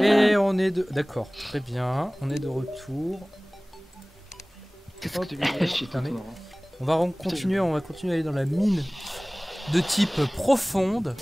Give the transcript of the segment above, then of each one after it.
Et on est de... D'accord, très bien. On est de retour. Qu'est-ce que tu Je mais-. On va continuer, on va continuer à aller dans la mine de type profonde.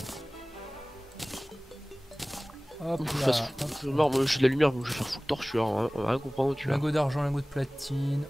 Hop là. façon, hop. moi j'ai de la lumière, donc je vais faire full torche, tu vois, on va- on va rien comprendre, tu vois. Lingot d'argent, lingot de platine.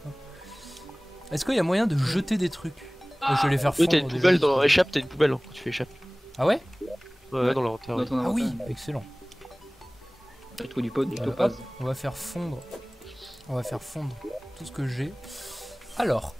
Est-ce qu'il y a moyen de jeter des trucs? Euh, Je vais les faire Oui, fondre. t'as une poubelle dans échappe, t'as une poubelle hein, quand tu fais échappe. Ah ouais? Ouais, dans l'inventaire. Ah oui, excellent. J'ai trouvé du pot, du topaz. On va faire fondre. On va faire fondre tout ce que j'ai. Alors,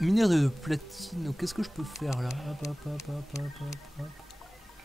miner de platine, qu'est-ce que je peux faire là? Hop, hop, hop, hop, hop, hop, hop.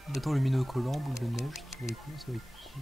Bâton lumineux collant, boule de neige, ça va être cool, ça va être cool.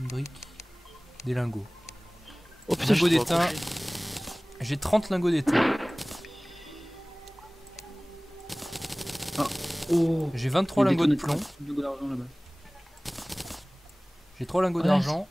Une brique, des lingots. Oh putain, Lingot je suis d'étain. J'ai 30 lingots d'étain. Oh J'ai 23 lingots de plomb. J'ai 3 lingots Ah, d'argent.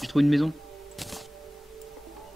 J'ai trouvé une maison.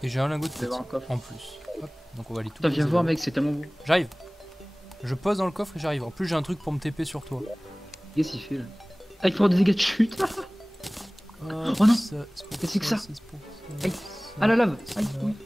Et j'ai un lingot de platine un coffre. en plus. Hop, donc on va aller tout Putain, viens voir, mec, c'est tellement beau. J'arrive. Je pose dans le coffre et j'arrive. En plus, j'ai un truc pour me TP sur toi. Qu'est-ce qu'il fait là Ah, il faut avoir des dégâts de chute. Oh non ça, Qu'est-ce que c'est que ça ça, Aïe. ça, Ah, la lave Aïe, oui.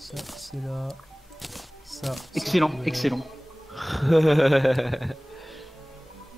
Ça, c'est là. Ça. Excellent, là. excellent.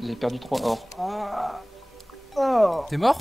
J'ai perdu 3 or. T'es mort?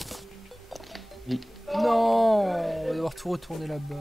Oui. Non On va devoir tout retourner là-bas.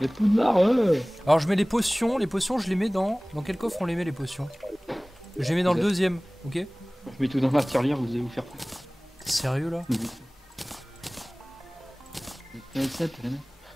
Mais Poudlard, ouais Alors, je mets les potions. Les potions, je les mets dans. Dans quel coffre on les met, les potions? Je les mets dans le deuxième, ok? Je mets tout dans ma tirelire, vous allez vous faire. T'es sérieux là?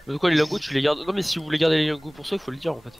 Mais quoi, les lingots, tu les gardes. Non, mais si vous voulez garder les lingots pour soi, il faut le dire en fait.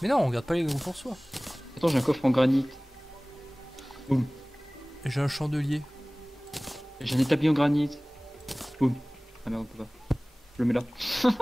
Mais non, on garde pas les lingots pour soi. Attends, j'ai un coffre en granit. Et J'ai un chandelier. J'ai un établi en granit. Boum. Ah merde, on peut pas. Je le mets là.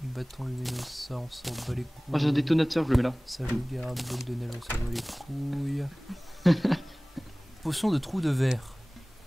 Bâton lumineux, ça, on s'en bat les couilles. Ah, j'ai un détonateur, je le mets là. Ça je garde, bloc de neige, on s'en bat les couilles. Potion de trou de verre.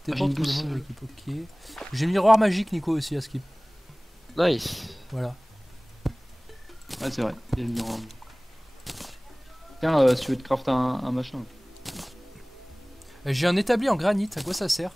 T'es Ah, pas tout le monde de l'équipe, ok. J'ai le miroir magique, Nico, aussi à skip. Nice. Voilà. Ah, c'est vrai. Il y a le miroir. Tiens, euh, si tu veux te craft un, un machin. Euh, J'ai un établi en granit, à quoi ça sert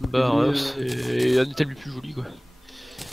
Bah, Euh, ouais, c'est un établi plus joli quoi.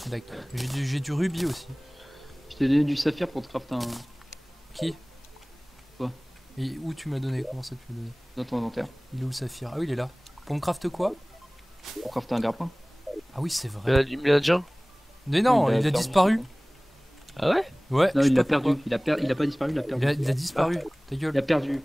D'accord. J'ai du, j'ai du rubis aussi. Je t'ai donné du saphir pour te craft un. Qui Quoi Et où tu m'as donné Comment ça tu m'as donné dans ton inventaire. Il est où le saphir? Ah oui, il est là. Pour me craft quoi? Pour crafter un grappin. Ah oui, c'est Il vrai. a- il y en a déjà Mais non, il a, disparu. Ah ouais? Ouais, Non, il a perdu. Il a, per... il a pas disparu, il a perdu. Il a, il a disparu. Ta Il gueule. a perdu.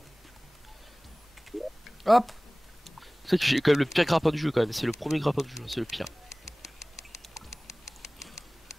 Hop C'est que j'ai quand même le pire grappin du jeu quand même, c'est le premier grappin du jeu, c'est le pire.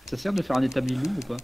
Ça sert de faire un établi loup ou pas?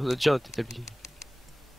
On a déjà un établi.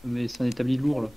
Mais c'est un établi lourd là.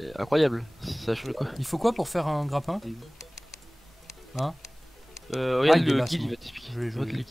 Euh, Incroyable, ça change quoi? Il faut quoi pour faire un grappin? Euh, regarde Ah, le guide, il va t'expliquer. Je le guide.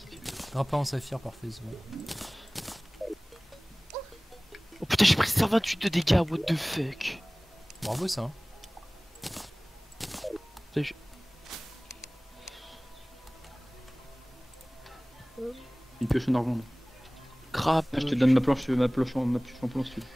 Grappin en saphir, parfait. c'est bon. Oh putain, j'ai pris 128 de dégâts, what the fuck? Bravo ça. hein. Une pioche en argent là. Crap Ah, je te donne ma planche, ma planche en, ma pioche en plomb si tu veux.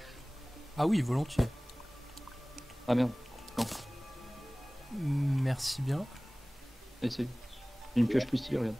Ah oui, volontiers. Ah merde. Merci bien. J'ai une pioche plus stylée, regarde.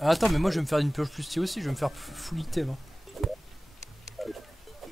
Ah, attends, mais moi je vais me faire une pioche plus stylée aussi, je vais me faire full item. hein.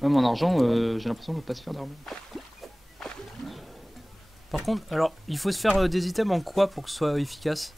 Même en argent, euh, j'ai l'impression de pas se faire d'armure. Par contre, alors, il faut se faire euh, des items en quoi pour que ce soit efficace?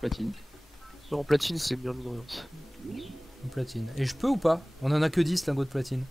Platine. Non, en platine, c'est bien l'ignorance. Une platine. Et je peux ou pas? On en a que 10 lingots de platine.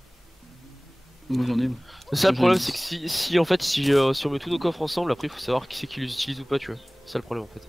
Moi j'en ai. Mais ça, le problème, c'est que si, si en fait, si, euh, si on met tous nos coffres ensemble, après, il faut savoir qui c'est qui les utilise ou pas, tu vois. C'est ça le problème en fait.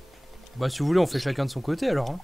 Bah, si vous voulez, on fait chacun de son côté alors. Hein.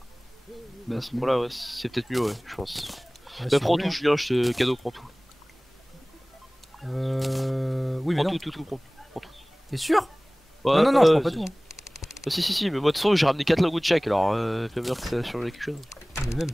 Bah, À c'est ce moment-là, ouais, c'est peut-être mieux, ouais, je pense. Ouais, Bah, si vous prends tout. Julien, je te cadeau, prends tout. Euh. Oui, mais Prends non. tout, tout, tout, prends. T'es sûr Ouais, Non, non, non, je ouais, prends pas tout. hein. Bah, si, si, si, mais moi, de toute façon, j'ai ramené 4 lingots de chaque, alors euh, dire que ça a changé quelque chose. Mais même.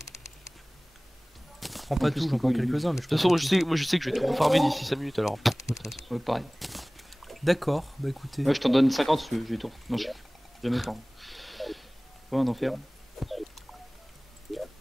Je prends pas tout, j'en prends quelques-uns, mais je De toute façon, moi, je sais, moi, je sais que je vais tout refarmer d'ici 5 minutes, alors. Ouais, pareil. D'accord, bah écoutez. Ouais, je t'en donne 50 si tu veux, je vais tout. Non, je jamais pas. Ouais, un enfer.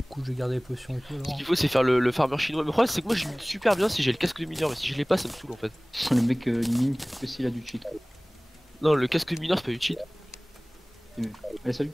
coup, je vais garder les potions et tout Ce qu'il faut, c'est faire le, le farmer chinois. Mais le problème, c'est que moi, je mine super bien si j'ai le casque de mineur, mais si je l'ai pas, ça me saoule en fait. Le mec euh, il mine que s'il a du cheat. Non, le casque mineur, c'est pas utile. Allez, salut.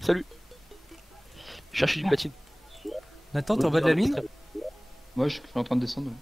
Salut. Chercher du platine. Nathan, t'es en bas de la mine Moi je suis en train de descendre. ouais.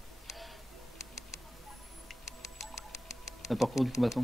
Un parcours du combattant.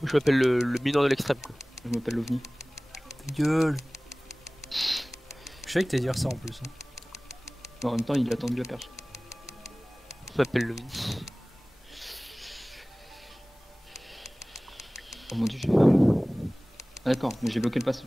Moi, je m'appelle le, le mineur de l'extrême. quoi. Je m'appelle l'OVNI. Gueule. Je savais que t'allais dire ça en plus. hein. En même temps, il a tendu la perche. Je m'appelle le Oh mon dieu, j'ai fait un mot. Ah, D'accord, mais j'ai bloqué le passage.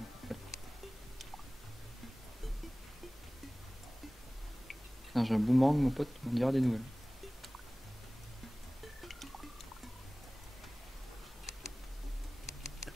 Putain, j'ai un boomerang, mon pote, on dira des nouvelles.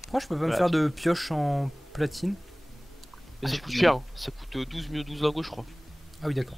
Pourquoi je peux pas me faire de pioche en platine Ah, ça je coûte cher, hein. ça coûte euh, 12 mieux 12 lingots, je crois. Ah oui, d'accord.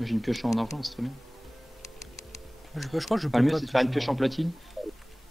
J'ai une pioche en argent, c'est très bien. Je, je crois que je peux Enfin, le mieux, pas c'est de faire une pioche en platine.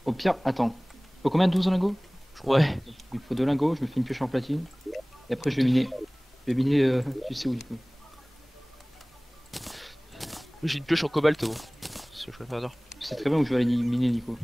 Au pire, attends. Faut combien 12 lingots? Ouais. Il faut deux lingots, je me fais une pioche en platine. Et après, je vais miner. Je vais miner, euh, tu sais où, du coup. J'ai une pioche en cobalt, moi. C'est ce que je préfère dire. Tu sais très bien où je vais aller miner, Nico.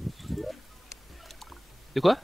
De quoi?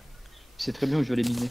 Tu sais très bien où je vais aller miner.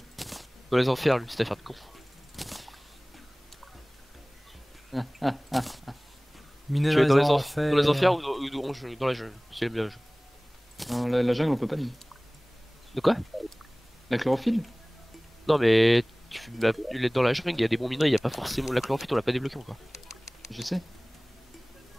Dans les enfers, lui, cette affaire de con. Miner dans, dans les les, enf- enfers. dans les enfers ou dans, ou dans, dans- la jungle C'est bien. Non, la, la jungle, on peut pas miner. De quoi? La chlorophylle? Non, mais tu bah, il est dans la jungle, il y a des bons minerais, il y a pas forcément. La chlorophylle, on l'a pas débloqué encore. Je sais.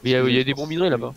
Mais il y a, y des bons minerais là-bas.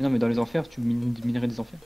Non, mais dans les enfers, tu mines, minerais des enfers.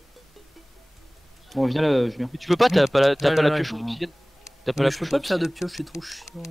Bon, viens là, Julien. Mais tu peux pas, t'as pas la, t'as Ouais, pas la pioche en obsidienne. T'as pas Mais la je peux pioche pas faire de pioche, c'est trop chiant.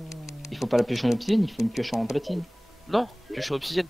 Il faut pas la pioche en obsidienne, il faut une pioche en platine. Non, pioche en obsidienne.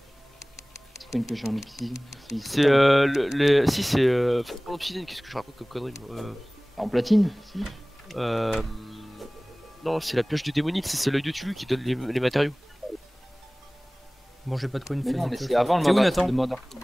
Une pioche en obsidienne C'est euh, le, le- Si, c'est. Euh... en obsidienne, qu'est-ce que je raconte comme connerie moi euh... En platine si. euh, Non, c'est la pioche de démonite, c'est l'œil de Tulu qui donne les, les matériaux. Bon, j'ai pas de quoi une faire non, mais c'est avant le mode, hardcore.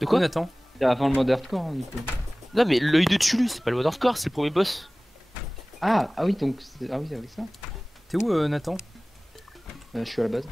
De quoi Nathan C'est avant le mode hardcore, hein, Nico. Non, mais l'œil de Tulu, c'est pas le mode hardcore, c'est le premier boss. Ah, ah oui, donc c'est... Ah oui, c'est avec ça. T'es où, euh, Nathan Euh, je suis à la base.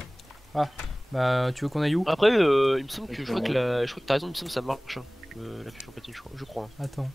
Bah, tu veux qu'on aille où? Après, euh, il me semble que je crois que ouais. la... je crois que t'as raison, il me semble que ça marche. hein, euh, la pioche en platine, je crois. Je crois hein. Attends.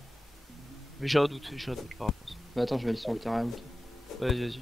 Mais j'ai un doute, j'ai un doute par rapport à ça. Bah attends, je vais aller sur le terrain. ok. Vas-y, vas-y.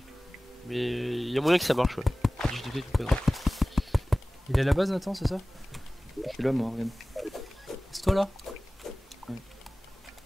Mais il y a moyen que ça marche, ouais. Je. Il est à la base, Nathan, c'est ça? Je suis là, moi, regarde. C'est toi là?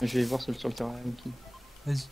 Je vais voir sur, sur le terrain. ok. Vas-y.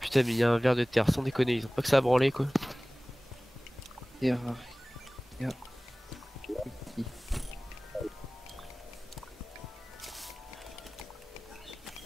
Putain, mais il y a un verre de terre, sans déconner, ils ont pas que ça à branler quoi. Ok.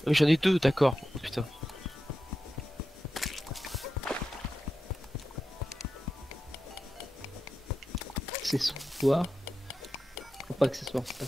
Ah, mais j'en ai deux, d'accord. Oh, putain. Accessoire. Faut pas accessoire, c'est pas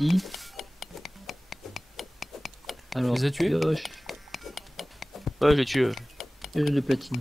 I. Alors, les as tués Ouais, j'ai tué. euh. pioche de platine.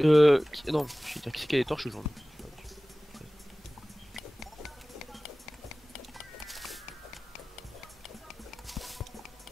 Euh. qui- Non, je dire qui c'est qui a des torches aujourd'hui.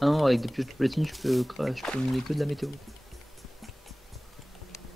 Ah non, avec des pioches de platine, je peux, je peux miner que de la météo.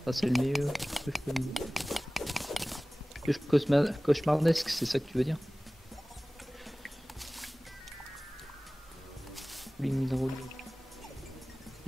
Ça, c'est le meilleur que je peux miner. Pioche cosma- cauchemardesque, c'est ça que tu veux dire?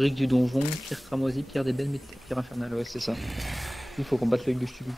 Brique du donjon, pierre cramoisie, pierre d'ébène, mais pierre infernale, ouais, c'est ça. Il faut combattre l'œil de Stubby.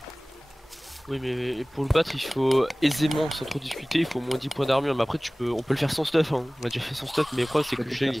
Oui, mais pour le battre, il faut aisément, sans trop discuter, il faut au moins 10 points d'armure. Mais après, tu peux, on peut le faire sans stuff. Hein. On a déjà fait sans stuff, mais le problème, c'est que je l'ai-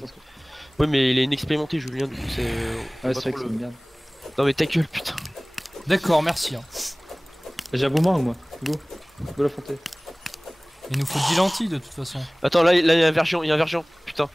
Oui, mais il est inexpérimenté, Julien, du coup, c'est. Ouais, c'est vrai que le- une merde. Non, mais ta gueule, putain. D'accord, merci. hein. J'ai un boomerang, moi? Go. Go la fontaine. Il nous faut 10 lentilles de toute façon. Attends, là, là, il y a un vergent, il y a un vergent, putain.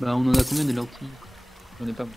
Bah, on en a combien des lentilles? J'en ai pas. moi.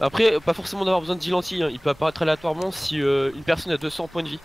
Après, pas forcément d'avoir besoin de 10 lentilles, hein. il peut apparaître aléatoirement si euh, une personne a 200 points de vie.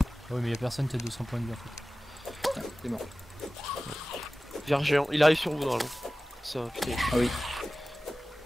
Ah oui, mais y a personne qui a 200 points de vie en fait. Ah, c'est mort. Vers géant, il arrive sur vous normalement. Ça, putain, Ah oui.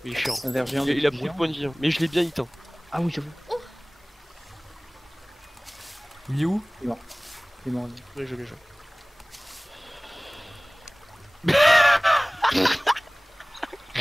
il est chiant. Un verre géant. Il, il a beaucoup de points de vie, hein. mais je l'ai bien hit. hein. Ah oui, j'avoue. Il est où? Il est mort. Ouais, je vais jouer.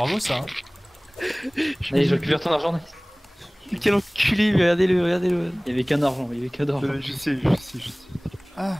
Bravo ça. hein. Allez, je récupère ton argent. Quel enculé, mais regardez-le, regardez-le. Il y avait qu'un argent, il y avait qu'un d'argent. Euh, je sais, je sais, je sais. Ah.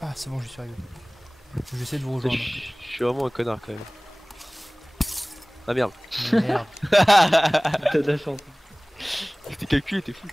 Ah, c'est bon, j'y suis arrivé. J'essaie de vous Je rejoindre. je suis vraiment un connard quand même. Ah merde, Merde. T'as de la chance. tes calculs étaient fous.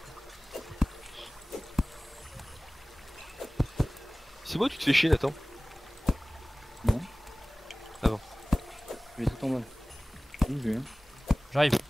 C'est moi, tu te fais chier, Nathan. Je vais tout en bas. Hein J'arrive. Enfin,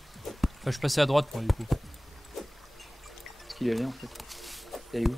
je suis passé à droite pour du coup. Est-ce qu'il est allé en fait Il est où?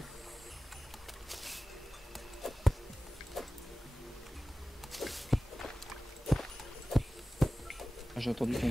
Ah, j'ai entendu ton.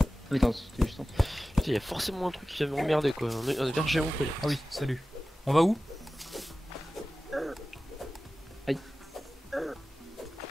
Ah, mais attends, c'était juste en Putain, y a forcément un truc qui va m'emmerder quoi. Un verre géant quoi. Ah oui, salut. On va où?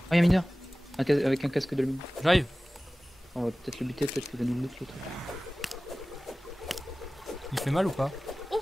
Ah, y'a un mineur Un Avec un casque d'aluminium. J'arrive. On va peut-être le buter, peut-être qu'il va nous le l'autre. Il fait mal ou pas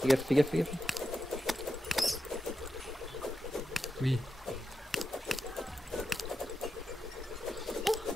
Fais gaffe, fais gaffe, fais gaffe. Oui.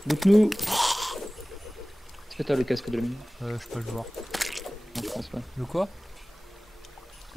Loot-nous Est-ce que t'as le casque d'aluminium Euh, je peux le voir. Non, je pense pas. Le quoi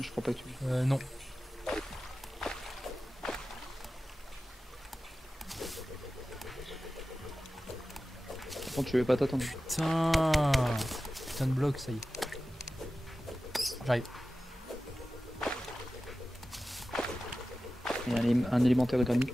Je crois pas que tu Euh, non. Contre, je vais pas t'attendre. Putain. Putain de bloc, ça y est. J'arrive. Il y a un, élé- un élémentaire de granit.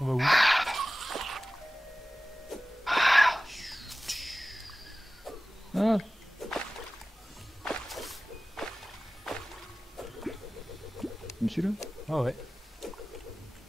On va où? Ah Je me suis là? Ah ouais,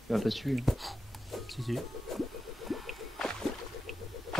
Il va pas suivre. si si.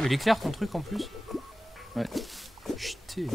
Il est clair ton truc en plus Ouais. Tin.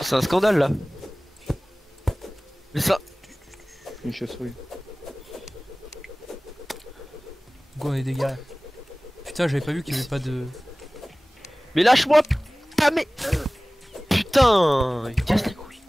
C'est un scandale là. Mais ça. Une chauve-souris. Go, on est des gars. Putain, j'avais pas vu qu'il y avait pas de. Mais lâche-moi Ah mais. Putain il casse les couilles.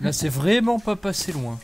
Là, c'est vraiment pas passé loin.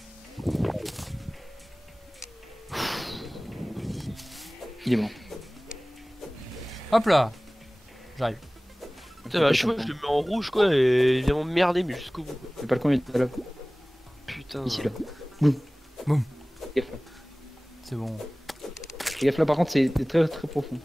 Il est mort. Hop là J'arrive. Putain, bah, je, je le mets en rouge quoi et il vient m'emmerder mais jusqu'au bout. quoi. Le balcon il est là. Putain. Ici là. Boum. Boum. Fais gaffe là. C'est bon. Fais gaffe là par contre c'est très très profond.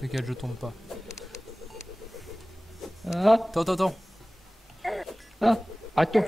T'inquiète, je tombe pas. Ah Attends, attends, attends. Arrête-toi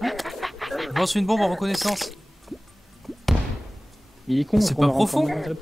Je lance une bombe en reconnaissance. Il est con. C'est pas a profond pour.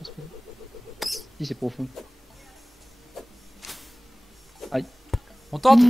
Si c'est profond. On tente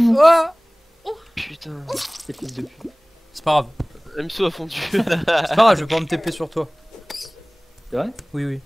Putain. C'est fils de pute. C'est pas grave. MSO a fondu. C'est pas grave, je vais pas me TP sur toi. C'est vrai? Oui, oui.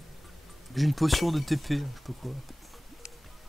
J'ai une potion de TP, je sais pas quoi.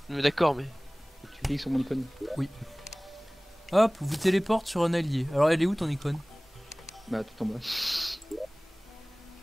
mais d'accord mais. Tu cliques sur mon icône. Hop, vous téléporte sur un allié. Alors, elle est où ton icône? Bah tout en bas.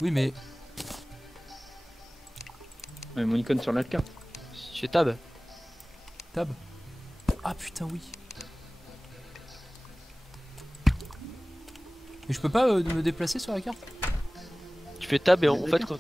Oui, mais Ouais, mon icône sur la carte. J'ai tab. tab. Ah putain, oui. Mais je peux pas euh, me déplacer sur la carte? Tu fais tab et en, en fait quand.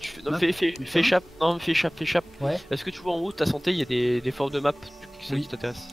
Tu fais, non, Map, fais, fais, fais fais échappe. Non, fais échappe, fais échappe. Ouais. Est-ce que tu vois en haut ta santé, il y a des, des formes de map Oui. qui t'intéresse.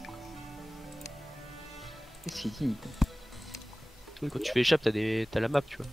Qu'est-ce qu'il dit Oui, quand tu fais échappe, t'as des... t'as la map, tu vois.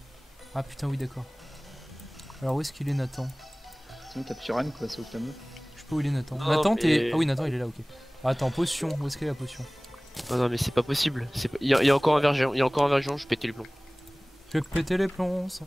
Ah putain, oui, d'accord. Alors, où est-ce qu'il est, Nathan? Sinon M quoi, c'est au fameux. Je sais pas où il est, Nathan. Non, Nathan, t'es. Ah oui, Nathan, il est là, ok. Ah, attends, potion. Où est-ce qu'elle est la potion Non, non, mais c'est pas possible. Pas- Il y, a- il y a encore un verre géant, il y a encore un verre géant, je vais péter les plombs. Je vais péter les plombs. ça.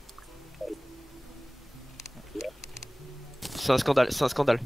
C'est un scandale, c'est un scandale.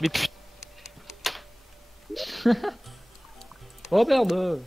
Mais putain, Oh merde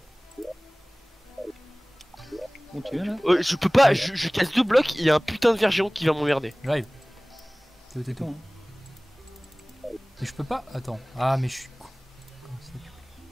Là euh, je peux pas, je, je casse deux blocs, il y a un putain de verre géant qui va m'emmerder. J'arrive. T'es où, t'es où hein. Mais je peux pas. Attends. Ah, mais je suis con. Comment ça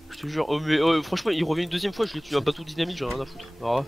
Je te jure, oh, mais oh, franchement, il revient une deuxième fois, je l'ai tué un bateau dynamite, j'ai rien à foutre. Alors,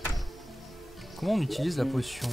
Comment on utilise la potion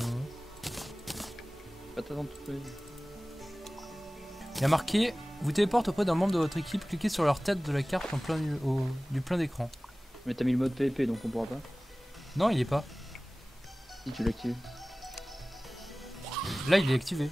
Pas t'attendre tout le Il y a marqué Vous téléporte auprès d'un membre de votre équipe, cliquez sur leur tête de la carte en plein au- du plein d'écran. Mais t'as mis le mode PvP donc on pourra pas. Non, il est pas. Si tu l'actives. Là, il est activé.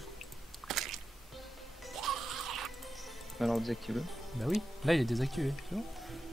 Alors désactive-le. Bah oui, là, il est désactivé. c'est bon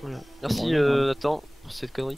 Voilà. Merci Bon, euh. Nathan pour cette connerie.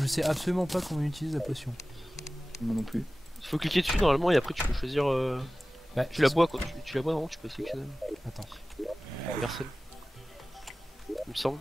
Je sais absolument pas comment on utilise la potion. Moi non plus. Il faut cliquer dessus normalement et après tu peux choisir. euh, Bah, Tu la bois quand tu, tu la bois non Tu peux sélectionner Attends. personne. Il me semble.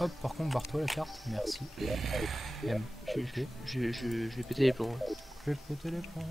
Hop, par contre, barre-toi la carte. Merci. M. Je, je, je, je, je vais péter les plombs. Je vais te péter les plombs.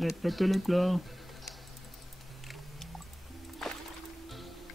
J'ai pété les plats.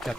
4.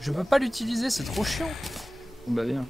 Je peux pas l'utiliser, c'est trop chiant. Bon bah bien.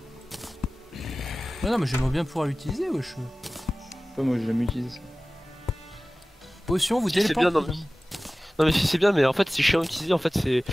Non, non, mais j'aimerais bien pouvoir l'utiliser, wesh. Ouais, moi j'ai jamais utilisé ça. Potion, vous Si, c'est téléportez. bien, non, mais- Non mais si c'est bien mais en fait c'est chiant à utiliser en fait c'est...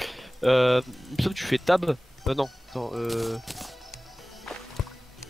Euh... Il me semble que tu fais tab. Euh non, attends, euh...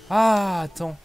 Ah, attends.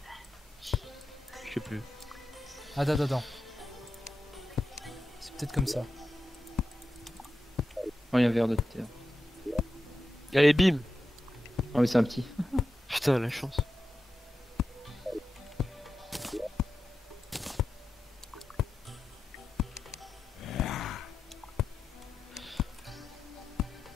Je sais plus. Attends, attends, attends. C'est peut-être comme ça. Oh, il y a un verre de terre. Allez bim Ah mais c'est un petit. Putain la chance.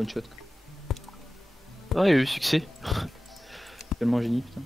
One shot. Ah il y a eu succès. Tellement génie putain.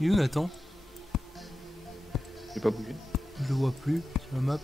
Il est où Nathan? J'ai pas bougé. Je le vois plus sur la map.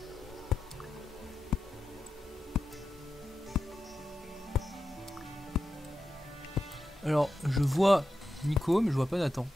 Alors, je vois Nico, mais je vois pas Nathan.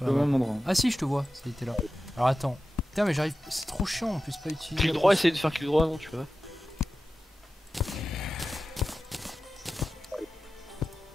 Pas au même endroit. Ah si, je te vois, ça a été là. Alors attends. Putain, mais j'arrive. C'est trop chiant en plus, pas utiliser. Clic droit, potion. essaye de faire clic droit non tu vois.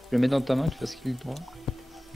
Je le mets dans ta main, tu fasses clic droit.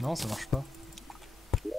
Non, ça marche pas. Je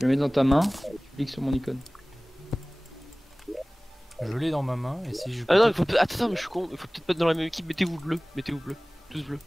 le mets dans ta main, tu cliques sur mon icône. Je l'ai dans ma main et si je. Ah non il faut peut- Attends, attends mais je suis con, il faut peut-être pas être dans la même équipe, mettez-vous bleu, mettez-vous bleu. Tous bleus.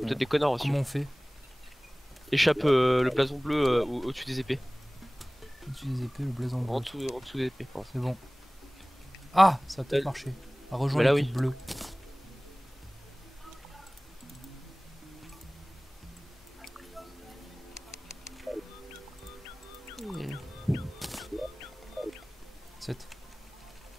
Peut-être des connards aussi. Comment on fait? Échappe euh, le blason bleu euh, au- au-dessus des épées. Au-dessus des épées, le blason bleu. En dessous, en dessous des épées. C'est bon. Ah, ça a peut-être Euh, marché. À rejoindre bah l'équipe bleue.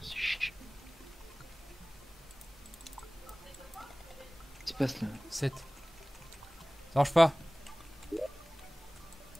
C'est chiant. Qu'est-ce qui se passe là 7. Ça marche pas.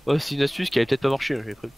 Ouais, c'est une astuce qui avait peut-être pas marché, hein, j'avais prévu.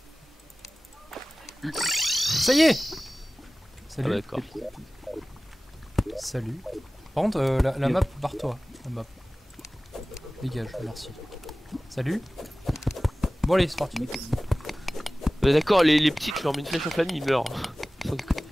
Ça y est Ah Salut. bah, d'accord. Salut. Par contre, euh, la, map, barre-toi. La map. Dégage, merci. Salut. Bon allez, c'est parti. Bah, d'accord, les, les petits, tu leur mets une flèche en famille, ils meurent. Déconner.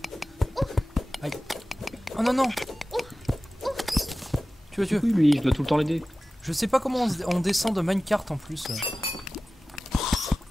Oh non, non Tu vois, tu vois. Oui lui, je dois tout le temps l'aider. Je sais pas comment on, on descend de minecart en plus.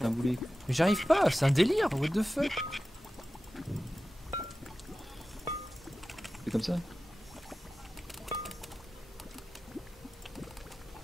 Boulet. Mais j'arrive pas, c'est un délire, what the fuck C'est comme ça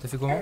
T'as fait comment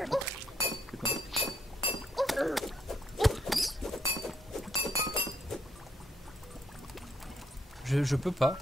je, je peux pas.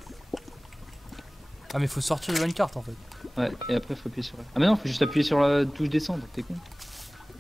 Ah mais faut sortir de minecart en fait. Ouais, et après faut appuyer sur. Ah mais non, faut juste appuyer sur la touche descendre, t'es con.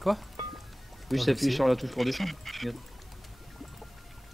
Quoi Oh, appuyer c'est- sur la touche pour descendre. Je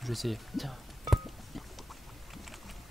vais essayer.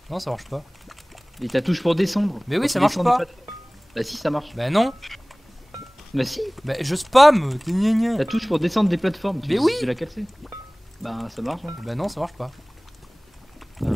Non ça marche pas. Et ta touche pour descendre. Mais oui, ça marche pas. Bah si, ça marche. Bah non Bah si, Bah je spam t'es gna gna. la touche pour descendre des plateformes. Tu Mais oui. c'est la casser. Bah ça marche. Hein. Bah non ça marche pas. Bah,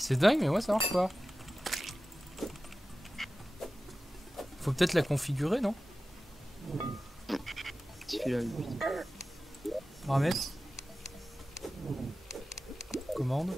C'est dingue mais ouais ça marche pas. Faut peut-être la configurer non? Paramètres. Commande.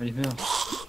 Allez, meurs.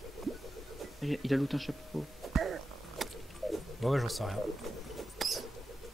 Il a loot un chapeau. Ouais, ouais, j'en sais rien.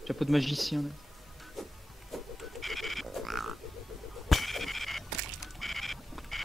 Chapeau de magicien. Là.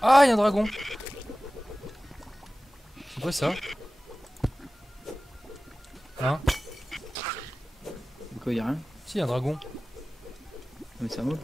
Ah, il y a un dragon. Quoi ça Hein quoi, y'a rien Si, y a un dragon. Mais c'est un mob.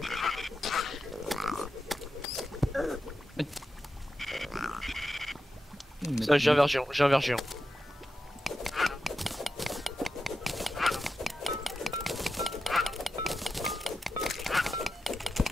Aïe. Mmh, mais- Ça, j'ai un verre géant, j'ai un verre géant.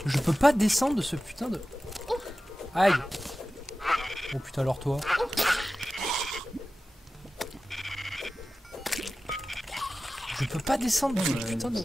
Je peux pas descendre de ce putain de... Aïe Oh putain, alors toi descendre de Euh, putain de...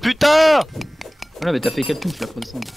Putain Voilà, mais t'as fait quelle touche là pour descendre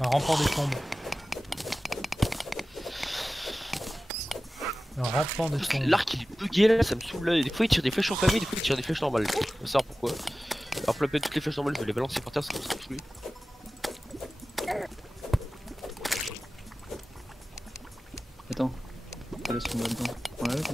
Un rempart des tombes. Un rempart des tombes. L'arc il est bugué là, ça me saoule là. Des fois il tire des flèches enflammées, des fois il tire des flèches normales. Je veux savoir pourquoi. Alors pour la peine, toutes les flèches normales, je vais les balancer par terre, ça me saoule. Attends. T'as la son là-dedans. Ouais, ok.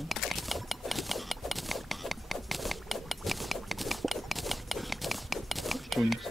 Je tourne ça.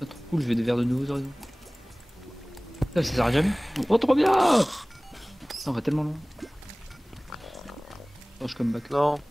Ah, trop cool, je vais vers de nouveaux horizons. Ah, ça s'arrête jamais. Oh, trop bien Ah, On va tellement loin. Oh, je come back. Non.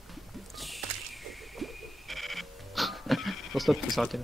Oh, stop, faut s'arrêter là.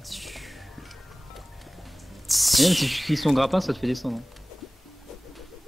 Et même si tu utilises son grappin, ça te fait descendre.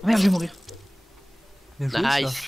Oh merde, je vais mourir. Bien joué, ça. Nice.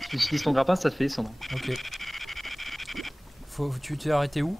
Si tu utilises ton grappin, ça te fait descendre. Ok. Faut, tu t'es arrêté où?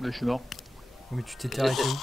Bah, je suis mort. Mais tu t'étais arrêté où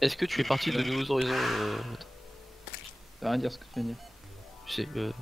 Est-ce que tu fais partie de nouveaux horizons euh... veut rien dire ce que tu viens de dire. Tu sais, euh...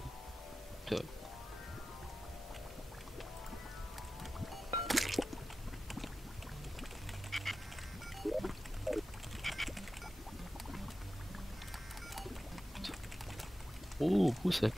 Oh, oh ça.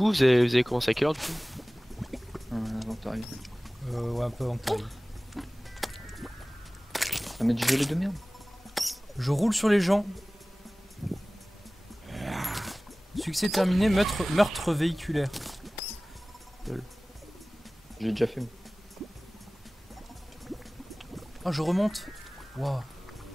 Coup, vous avez, vous avez commencé à quelle heure du coup Euh, avant que t'arrives. Euh, ouais, un peu avant que t'arrives. Ça met du gelé de merde. Je roule sur les gens. Succès terminé, meurtre, meurtre véhiculaire. J'ai déjà fait. Ah, je remonte. Waouh.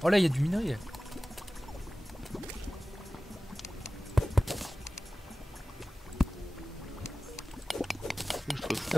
Oh là, il y a du minerai.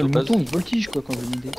Le base. mouton il voltige quoi quand je l'idée.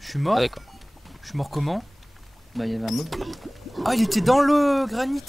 Je suis mort. Ah d'accord. Je suis mort comment? Bah, il y avait un mob. Ah, il était dans le granit.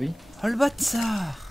Oui. Oh le bâtard.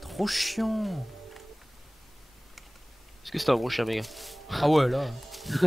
Trop chiant. Est-ce que c'était un gros chien, méga Ah ouais, là.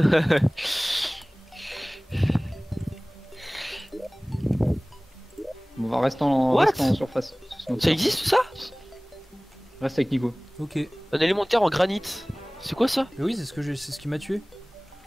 On va rester en, What? rester en surface. Ça existe ça? Reste avec Nico. Ok. Un élémentaire en granit. C'est quoi ça? Mais oui, c'est ce que j'ai, c'est ce qui m'a tué.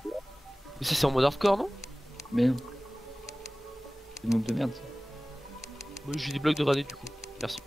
Mais ça c'est en mode hardcore, non? Mais non. C'est mob de merde. ça. Oui, j'ai des blocs de granit du coup. Merci.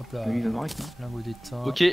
Hop là. Lingot d'étain. Ok.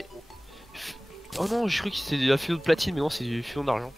Oh non, j'ai cru que c'était de la filon de platine, mais non, c'est du filon d'argent.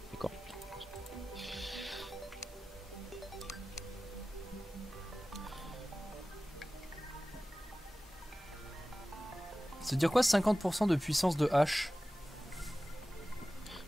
Ça veut dire quoi 50% de puissance de hache?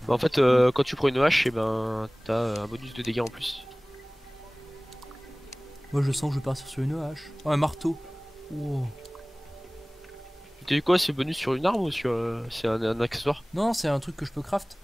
Bah, en fait, euh, quand tu prends une hache, et ben, t'as un bonus de dégâts en plus. Moi je sens que je vais partir sur une hache. Oh un marteau. Wow. T'as eu quoi C'est bonus sur une arme ou sur. euh, c'est un, un accessoire? Non, c'est un truc que je peux craft.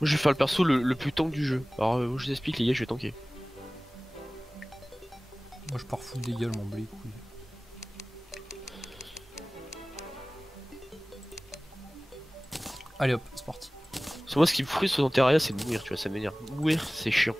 Moi, je vais faire le perso le, le plus tank du jeu. Alors, euh, je vous explique, les gars, je vais tanker. Moi je pars full dégâts, je m'en bats les couilles. Allez hop, c'est parti. Parce que moi, ce qui me frustre dans Terraria, c'est de mourir, tu vois, ça m'énerve. Mourir, c'est chiant.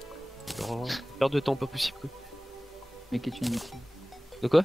Genre, euh, perte de temps pas possible, quoi. Mec est une victime? De quoi?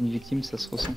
Une victime ça se ressent.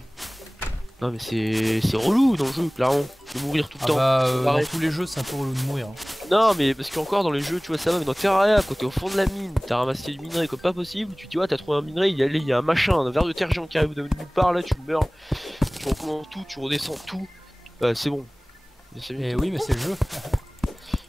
Non mais c'est c'est relou dans le jeu, clairement, de mourir tout le Ah temps. bah, euh, dans tous les jeux, c'est un peu relou de mourir. hein. Non mais parce qu'encore dans les jeux, tu vois ça va, mais dans Terraria, quand t'es au fond de la mine, t'as ramassé du minerai comme pas possible, tu te dis ouais t'as trouvé un minerai, il y a, il y a un machin, un verre de terre géant qui arrive de nulle part, là tu meurs, tu recommences tout, tu redescends tout, Bah, c'est bon. Mais. Et oui, mais c'est le jeu.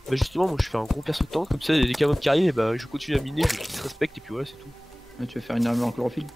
Bah justement, moi je fais un gros perso de tank, comme ça il y a des camobs qui arrivent, et bah je continue à miner, je les respecte et puis voilà c'est tout. Tu vas faire une armure en chlorophylle?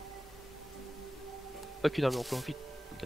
Pas qu'une armure en chlorophylle.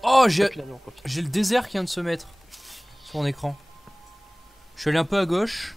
Oh, j'ai le désert qui vient de se mettre sur mon écran. Je suis allé un peu à gauche.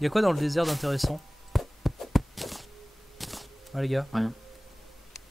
Il y a quoi dans le désert d'intéressant? Ah les gars.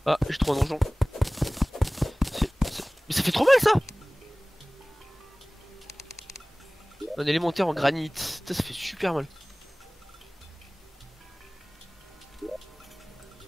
Ah, j'ai trouvé un donjon. Mais ça fait trop mal ça Un élémentaire en granit. Ça, ça fait super mal.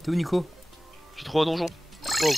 T'es où Nico? J'ai trouvé un donjon. Wow.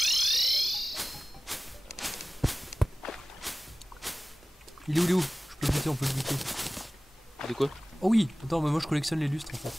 Il est où, il est où? Le buter, on peut le buter. De quoi? Oh oui, attends, mais moi je collectionne les lustres en fait.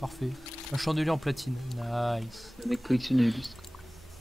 Parfait. Un chandelier en platine. Nice. Le mec collectionne les lustres.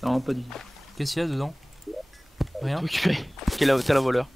Non, pas du Qu'est-ce qu'il y a dedans? Rien Occupé. Quel a- T'as la voleur.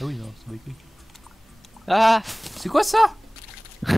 Ah oui, non, c'est pas écrit. Ah C'est quoi ça?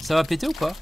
Ça va péter ou pas?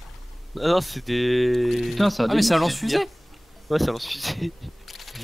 Non, non, c'est des. Putain, ça a Ah mais c'est un lance-fusée Ouais, c'est un lance-fusée.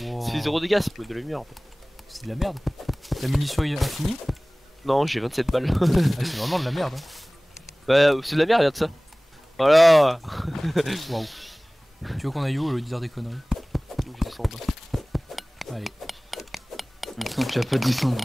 Wow. C'est 0 dégâts, c'est de la lumière en fait. C'est de la merde. Ta munition est infinie Non, j'ai 27 balles. Ah c'est vraiment de la merde. hein. bah, c'est de la merde, regarde ça. Voilà Waouh. Tu veux qu'on aille où de dire des conneries Je descends en bas. Allez. Attends, tu vas pas descendre.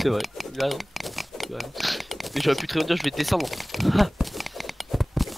C'est vrai. Là, non. Mais j'aurais pu très bien dire je vais descendre.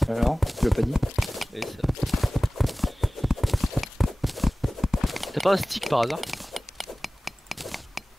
Alors Tu l'as pas dit Et ça- T'as pas un stick par hasard?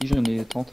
Si j'en ai 30.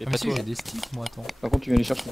Mais Ah, mais pas si j'ai des sticks moi attends. Par contre, tu viens les chercher.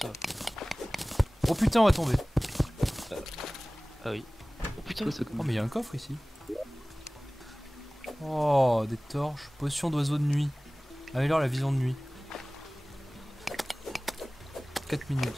Ça. Oh putain on va tomber. Ah oui. Oh putain. Oh comme- mais il y a un coffre ici. Oh des torches. Potion d'oiseau de nuit. Améliore la vision de nuit. 4 minutes.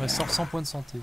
Ouais, sort 100 points de santé.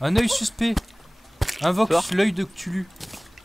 Un œil suspect. Invoque l'œil de Cthulhu.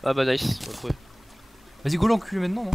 Ah bah nice, on va trouver. Vas-y go l'enculé maintenant non?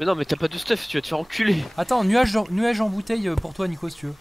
Mais non mais t'as pas de stuff, tu vas te faire enculer. Attends, nuage, en- nuage en bouteille euh, pour toi Nico si tu veux.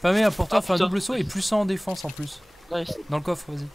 Permet à porteur Ah, de faire un putain. double saut et plus 100 en défense en plus. Nice. Dans le coffre, vas-y.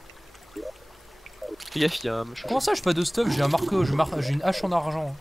Fais gaffe, y'a un machin. Comment ça j'ai pas de stuff? J'ai un marqueur, j'ai mar- j'ai une hache en argent.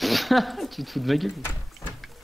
Tu te fous de ma gueule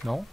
Non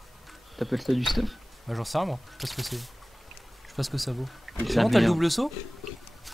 T'appelles ça du stuff? Bah j'en sais rien moi. Je sais pas ce que c'est. Je sais pas ce que ça vaut. Bon t'as le double saut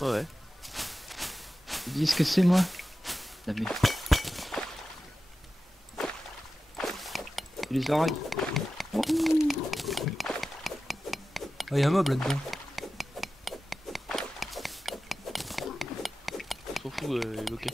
Ouais, ouais. Dis ce que c'est moi La merde. Les oreilles. Ah y'a un mob là-dedans. On s'en fout, euh, ok.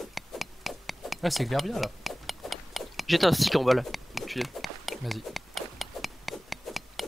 Ah c'est clair bien là. Jette un stick en bas là. Tu Vas-y.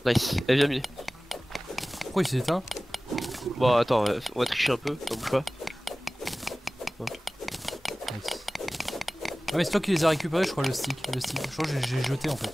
Nice. Elle vient mieux. Pourquoi il s'est éteint? Bon attends, on va tricher un peu, t'en bouge pas. Nice. Ah mais c'est toi qui les as récupérés je crois le stick. Le stick. Je crois que j'ai- jeté en fait.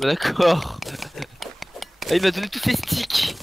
Bah d'accord. ah il m'a donné tous les sticks.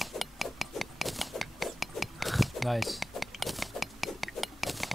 Nice.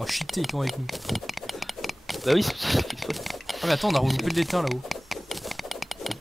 Oh shit ils sont avec nous. Bah oui, c'est. Ah mais attends on a reloupé de l'étain là-haut.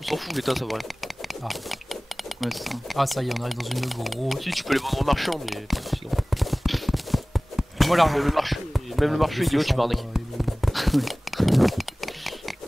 On s'en fout, l'étain ça vaut rien. Ouais, c'est ça. Ah ça y est on arrive dans une grosse... Si tu peux les vendre au marchand, mais sinon. Moi l'argent. Même le marché, même le marché il dit oh tu.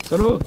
Salaud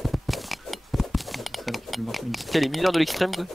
le marcher ici. T'as les mineurs de l'extrême quoi.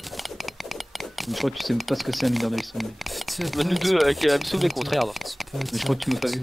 Je crois que tu sais pas ce que c'est un mineur de l'extrême. Bah, nous deux avec euh, Amso te regarde. Mais je crois que tu m'as pas vu.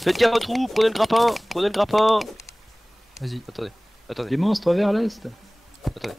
Faites gaffe à votre trou, prenez le grappin, prenez le grappin. Vas-y. Attendez, attendez, Les monstres vers l'est attendez.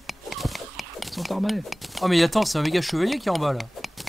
Oh mais attends, c'est un méga chevalier qui est en bas là.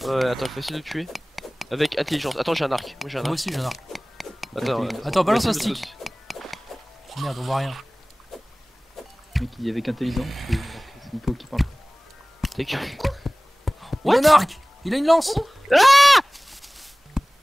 Ouais, attends, je vais essayer de le tuer. Avec intelligence. Attends, j'ai un arc. Moi j'ai un Moi arc. aussi j'en ai. Attends, Ok. euh, Attends, balance un stick. Merde, on voit rien. Mais qui dit avec intelligence, c'est Nico qui parle. T'es que- Il a un arc Il a une lance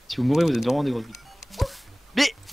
Si vous mourrez, vous êtes vraiment des grosses vies.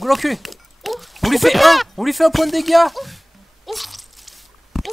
Go l'enculé On lui fait un On lui fait un point de dégâts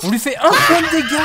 On lui fait un point de dégâts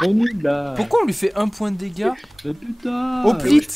trop nul là. Pourquoi on lui fait un point de dégâts Mais putain. Au plit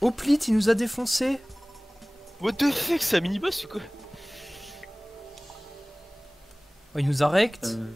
Au plit, il nous a défoncé What the fuck, c'est un mini-boss ou quoi Oh, il nous a rect Euh,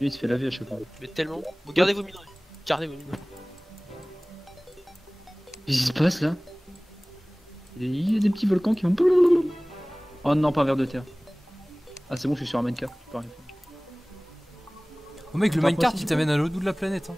lui, il se fait laver à chaque fois. Mais tellement. Bon, gardez vos minerais. Gardez vos minerais. Qu'est-ce qui se passe là? Il y a des petits volcans qui vont. Oh non, pas un verre de terre. Ah, c'est bon, je suis sur un minecart. je peux rien faire. Oh mec, le minecart, il t'amène à l'autre bout de la planète. Hein.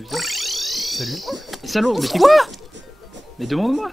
Salut. Mais salaud, mais quoi Mais demande-moi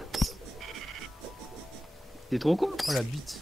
T'es trop con Oh la bite.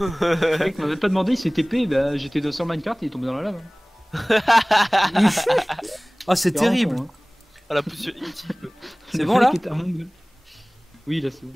Le mec m'avait pas demandé, il s'est TP, bah j'étais dans- sur le minecart et il est tombé dans la lave. hein. Ah, c'est terrible. con, hein. Ah, la quoi. C'est bon, là. Oui, là c'est bon.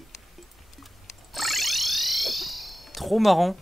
Trop marrant.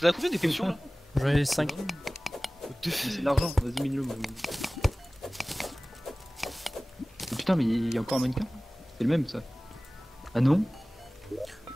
T'en as combien des potions là? J'en ai 5. What the Mais fuck C'est de l'argent, vas-y mine-le Putain, mais il y a encore un minecart C'est le même ça. Ah non?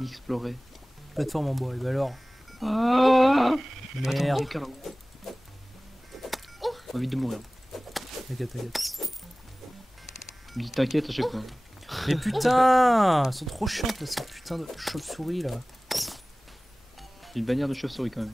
Explorer. Plateforme en bois, et bah alors? Ah Merde. Attends, envie de mourir. T'inquiète, t'inquiète. Il dit t'inquiète à chaque fois. Mais putain Elles sont trop chiantes là, ces putains de chauves-souris là. Une bannière de chauve-souris quand même.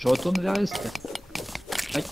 Je retourne vers l'est. Aïe.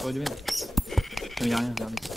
J'aurais dû. Non, y'a rien vers l'est.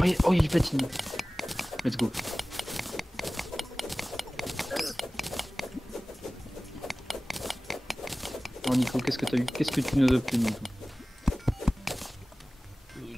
Oh, y'a- oh, il patine. Let's go. Alors Nico, qu'est-ce que t'as eu? Qu'est-ce que tu nous as obtenu Nico?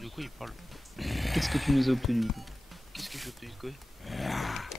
De quoi il parle? Qu'est-ce que tu nous as obtenu Nico? Qu'est-ce que je obtenu de quoi?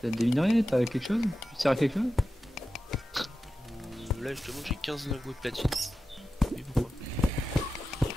T'as des minerais T'as quelque chose? Tu sers à quelque chose? Là, justement, j'ai 15 lingots de platine. Mais pourquoi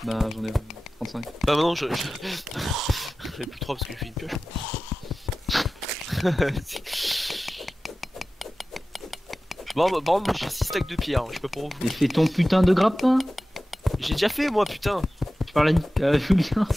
Bah j'en ai 35. Bah, maintenant, je. je- J'en ai plus 3 parce que j'ai fait une pioche. bon, bah, par contre, moi j'ai 6 stacks de pierre, hein, je sais pas pour vous. Et fais ton putain de grappin J'ai déjà fait, moi, putain Je parle à à Julien.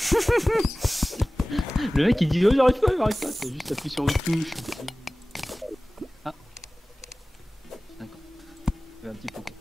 Le mec il dit oh j'arrive pas, j'arrive pas. T'as juste appuyé sur une touche. Ah. D'accord. C'est un petit peu con.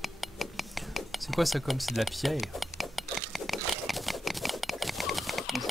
C'est quoi ça comme C'est de la pierre.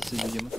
C'est du diamant.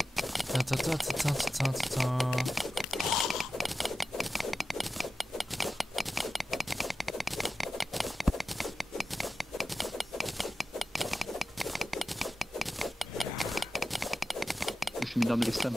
Je suis milliard de l'extame.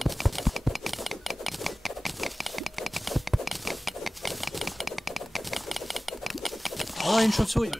Oh non, il y a une chauve-souris.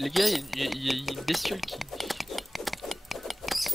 Les gars, il y, y a- il y a une bestiole qui.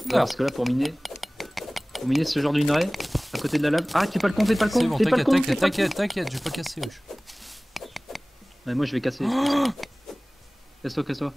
Non, parce que là pour miner. Pour miner ce genre de minerai, à côté de la lave. Ah, fais pas le con, fais pas le con, C'est bon, fais pas le t'inquiète, t'inquiète, t'inquiète, t'inquiète, je vais pas casser, wesh. Ouais, moi je vais casser. Casse-toi, casse-toi.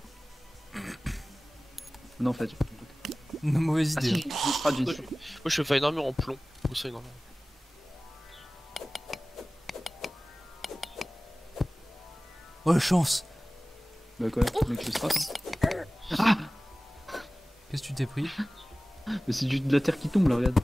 Non, en fait. Une mauvaise Ah idée. si, strat, j'ai strat. Moi, je fais une armure en plomb. Ou ça, une armure. Oh, chance Bah quoi, mec, je strat. Hein. Qu'est-ce que tu t'es pris? Mais c'est de la terre qui tombe là, regarde.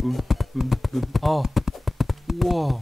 Boum, boum, boum. De Oh Wow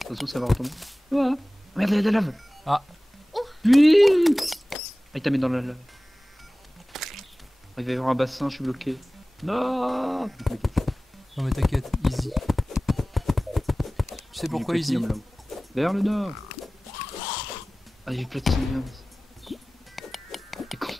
toute façon, ça va retomber. Ah, regarde, il y a de la lave. Ah. Oui Ah, il t'a mis dans la lave. Ah, Il va y avoir un bassin, je suis bloqué. Non Non mais t'inquiète, easy. Tu sais pourquoi easy? Vers le nord. Ah, j'ai platinium. C'est con.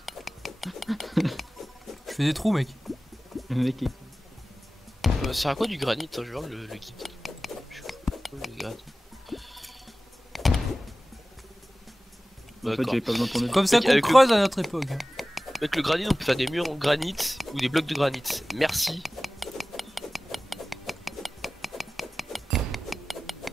Je fais des trous, mec. Le mec est Euh, ça sert à quoi du granit hein, Je vais voir le, le guide. Je suis granit. En fait, j'avais pas besoin de aide. Comme ça qu'on le- creuse à notre époque. hein. Avec le granit, on peut faire des murs en granit ou des blocs de granit. Merci.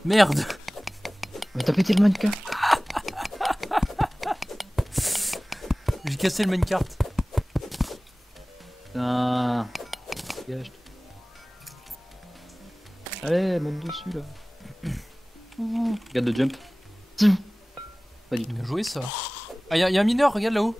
Merde Mais t'as pété le minecart J'ai cassé le minecart. Putain. Dégage. Allez, monte dessus là. Regarde le jump. Pas du tout. Bien joué ça. Ah, y'a y a un mineur, regarde là-haut.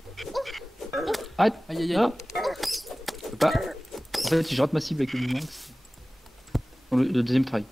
Arrête. Aïe aïe aïe. Ah. Je peux pas. En fait, si je rate ma cible avec le le, le deuxième try.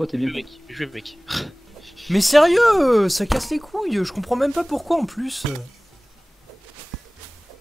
Toi, t'es bien. Mec, je mec. Mais sérieux, ça casse les couilles, je comprends même pas pourquoi en plus.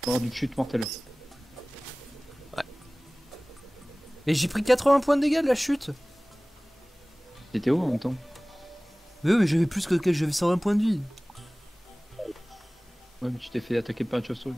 Avoir du chute mortelle. Et j'ai pris 80 points de dégâts de la chute. T'étais où en même temps? Mais oui, mais j'avais plus que j'avais 120 points de vie. Ouais, mais tu t'es fait attaquer par une chauve-souris.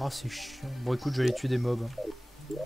Ah, c'est chiant. Bon, écoute, je vais aller tuer des mobs. hein.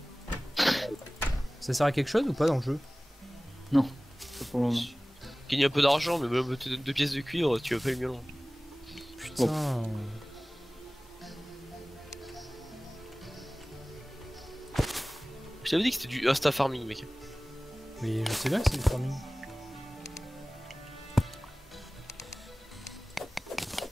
Ça sert à quelque chose ou pas dans le jeu? Pas pour le moment. Gagner un peu d'argent, mais même te donne deux pièces de cuivre, tu vas pas le mieux loin. Putain. Je t'avais dit que c'était du insta farming, mec. Mais je sais bien que c'est du farming.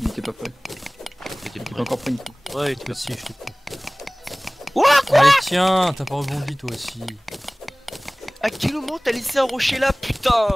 Il était pas prêt. Il était pas encore prêt une coup. Ouais, il était pas aussi, je t'ai pris. Quoi Allez, tiens, t'as pas rebondi toi aussi. À quel moment t'as laissé un rocher là, putain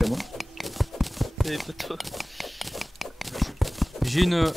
C'est moi Mais pas toi. J'ai une.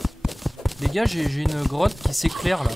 Les gars, j'ai j'ai une grotte qui s'éclaire là.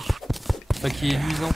Enfin, qui est luisante.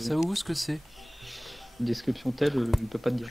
Ça vous ce que c'est? Une description telle, euh, il peut pas te dire.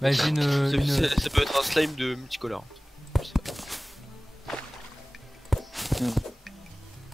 Bah, j'ai une. Ça, une... ça- ça peut être un slime de multicolore.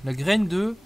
La graine de.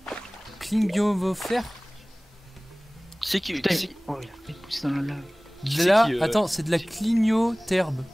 C'est qui, Putain, c'est- oh, il a fait pousser dans la lave. Qui De c'est la... qui, euh, Attends, c'est de la clignotherbe.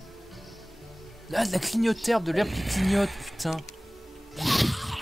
Là, de la clignotherbe, de l'herbe qui clignote, putain.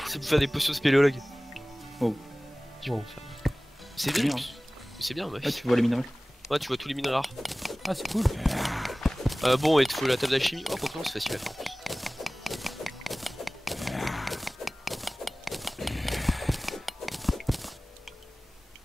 c'est pour faire des potions spéléologues. Oh. Tu vois, faire. C'est bien. bien. C'est bien, ouais. Ah, tu vois les minerais Ouais, tu vois tous les mines rares. Ah, c'est cool. Euh, bon, et il te faut la table d'alchimie. Oh, pourtant, c'est facile à faire en plus.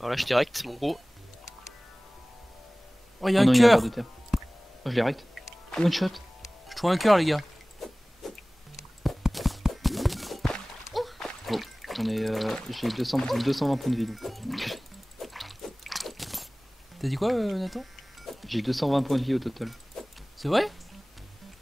Alors là, je direct, mon gros. Oh, il y a Oh un non, il y a cœur. barre de terre. Oh, je l'ai rect. One shot. Je trouve un cœur, les gars. J'en ai. Euh, J'ai 200, 220 points de vie. T'as dit quoi, euh, Nathan? J'ai 220 points de vie au total. C'est vrai?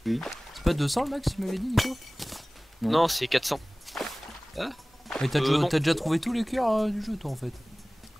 Oui. C'est pas 200 le max, tu m'avais dit, Nico? Non. Non, c'est 400. Mais t'as Euh, déjà, déjà trouvé tous les cœurs euh, du jeu, toi, en fait.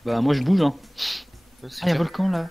Bah, moi je bouge hein. Ah, y'a un volcan là.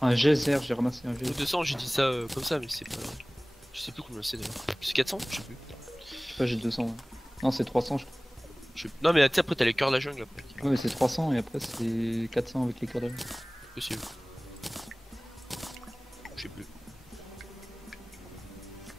Un geyser, j'ai ramassé un geyser. 200, j'ai dit ça euh, comme ça, mais c'est pas. Je sais plus combien c'est d'ailleurs. C'est 400 Je sais plus. Je sais pas, j'ai 200. ouais. Non, c'est 300 je crois. Je Non, mais tu sais, après, t'as les cœurs de la jungle après. Ouais, mais c'est 300 et après c'est 400 avec les cœurs d'âge. Possible. Je sais plus. Par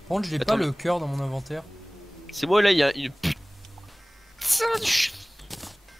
contre, j'ai pas le cœur dans mon inventaire. C'est moi là, il y a une putain de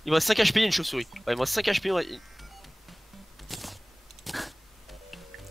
Il me reste 5 HP, a une chauve-souris. Ouais, il me reste 5 HP, ouais.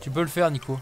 Tu peux le faire, Nico.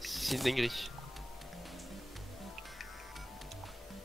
c'est une dinguerie.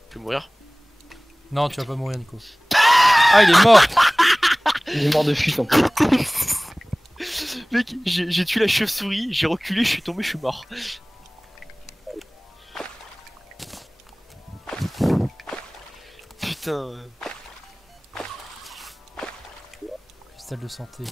Je vais mourir. Non, tu vas pas mourir, Nico. Ah, il est mort Il est mort de chute en plus. Mec, j'ai j'ai tué la chauve-souris, j'ai reculé, je suis tombé, je suis mort. Putain. euh, Cristal de santé.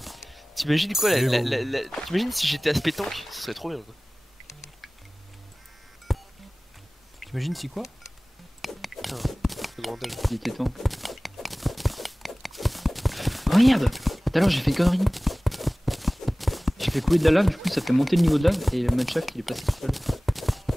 T'imagines quoi la, Mais la- bon. la- la- T'imagines si j'étais aspect tank Ce serait trop bien quoi. T'imagines si quoi? Grand. Il était temps. Oh merde Tout à l'heure j'ai fait une connerie. J'ai fait couler de la lave, du coup ça fait monter le niveau de lave et le match il est passé tout seul.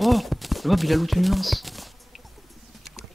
Oh Le mob il a loot une lance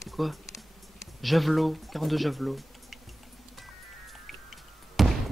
C'est quoi? Javelot, 42 javelots.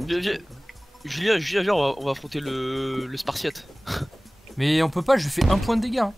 Viens, viens. Julien, Julien, viens, on va, on va affronter le, le Spartiate. Mais on peut pas, je lui fais un point de dégâts. hein.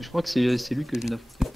Je crois que c'est c'est lui que je viens d'affronter.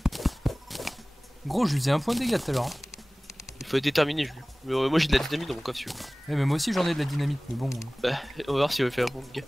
Gros, je lui faisais un point de dégâts tout à l'heure. hein. Il faut être déterminé, Julien. Mais euh, moi j'ai de la dynamite dans mon coffre, si tu veux. Eh, mais moi aussi j'en ai de la dynamite, mais bon. euh. On va voir s'il va faire un bon gars.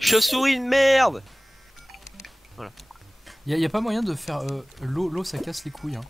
Chauve-souris de merde Y, a- y a pas moyen de faire euh, l'eau, l'eau ça casse les couilles. Hein.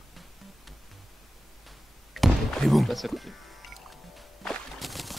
Et boum Passe à côté.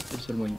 C'est le seul moyen.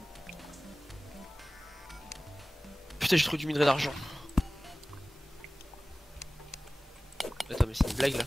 putain, j'ai trouvé du minerai d'argent. Attends, mais c'est une blague là.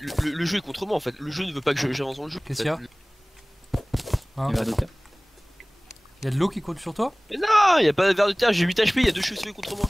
Le, le- le jeu est contre moi en fait. Le jeu ne veut pas que j'avance dans le jeu. Qu'est-ce qu'il y a Hein Il y a de terre. Il y a de l'eau qui coule sur toi Mais non, y a pas de verre de terre, j'ai 8 HP, y a deux chauves contre moi.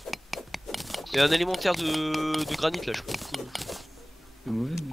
Y a un élémentaire de, de granit là, je crois. C'est mauvais. Mais-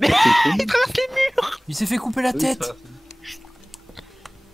C'est Il traverse les murs Il s'est fait couper la tête Je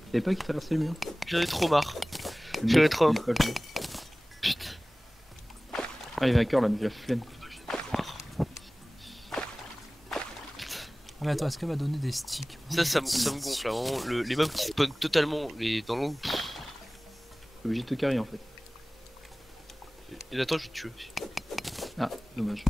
savais pas qu'il traversait le mur. J'en ai trop marre. J'aurais mec, trop. joué. Putain. Ah, il va à cœur là, mais j'ai la flemme. Ah, mais attends, est-ce qu'elle m'a donné des sticks? Ça, ça, me- ça me gonfle là, vraiment. Le- les mobs qui spawnent totalement les, dans l'angle. Je suis obligé de te carry en fait. Et attends, je vais te tuer. Ah, dommage.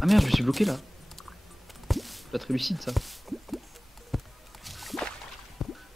Ah merde, je me suis bloqué là. Pas très lucide ça.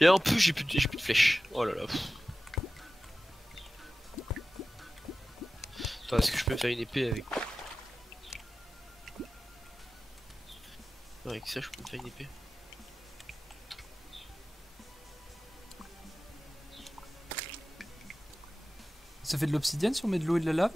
Et en plus, j'ai plus, de- j'ai plus de flèches. Oh là là. pff. Attends, est-ce que je peux faire une épée avec? Non, avec ça, je peux me faire une épée. Ça fait de l'obsidienne si on met de l'eau et de la lave?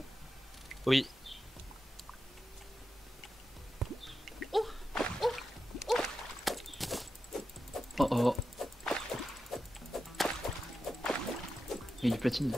Oui. Il y a du platine.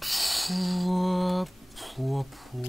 Pouah, pouah, pouah.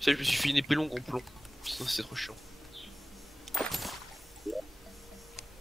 Ça, je me suis fait une épée longue en plomb. C'est trop chiant.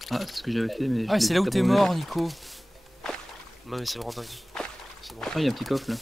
Ah, c'est ce que j'avais fait, mais. Ah, c'est là où t'es mort, Nico. Non, mais c'est vraiment dingue. C'est bon. Ah, il y a un petit coffre là.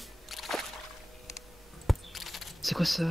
C'est quoi ça?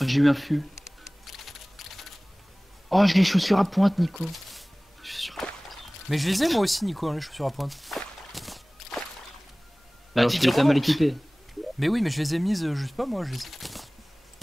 Oh, J'ai eu un fût. Oh, j'ai les chaussures à pointe, Nico. Mais je les ai moi aussi, Nico, hein, les chaussures à pointe. Bah, Alors, dis- tu les as mal équipées. Mais oui, mais je les ai mises, euh, je sais pas moi, je les...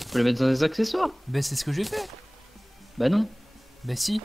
Faut les mettre dans des accessoires. Ben c'est ce que j'ai fait. Bah non. Ben si.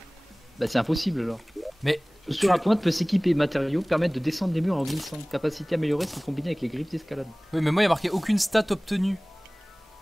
Bah c'est impossible alors. Mais Chaussure à pointe peut s'équiper matériaux, permettre de descendre des murs en glissant. Capacité améliorée si combinée avec les griffes d'escalade. Oui, mais moi il y a marqué aucune stat obtenue.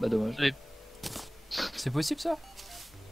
Bah dommage. C'est possible ça?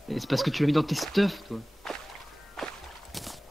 Et c'est parce que tu l'as mis dans tes stuff, toi.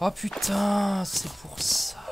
Oh putain, c'est pour ça.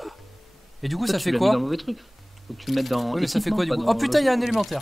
Et du coup, Toi, ça tu fait l'as mis dans quoi mauvais truc. Faut que tu le mettes dans. Oui, mais ça fait quoi du coup? Oh putain, il y a un élémentaire.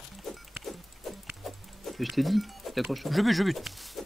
Mais Je t'ai dit, t'accroches Je bute, je bute.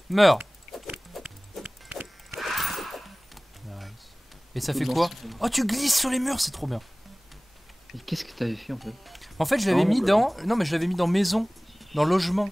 Meurs. Et ça fait quoi Oh, tu glisses sur les murs, c'est trop bien. Et qu'est-ce que t'avais fait en fait? En fait, je l'avais mis bah. dans. Non, mais je l'avais mis dans maison, dans logement.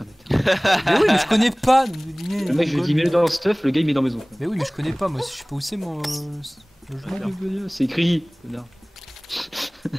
ah, mais t'es- mais oui, mais je connais pas. Le mec, je lui dis mets-le dans le stuff, le gars il met dans maison. Mais oui, mais je connais pas. Moi, je sais pas où c'est mon euh, logement. C'est écrit, connard.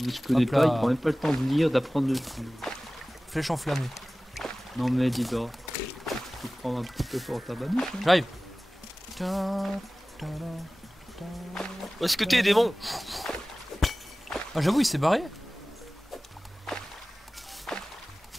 Mais je connais pas, il prend même pas le temps de lire, d'apprendre le. Flèche enflammée. Non mais dis donc, tu prends un petit peu pour ta baniche. hein. J'arrive. Où est-ce que t'es, démon? Ah, j'avoue, il s'est barré.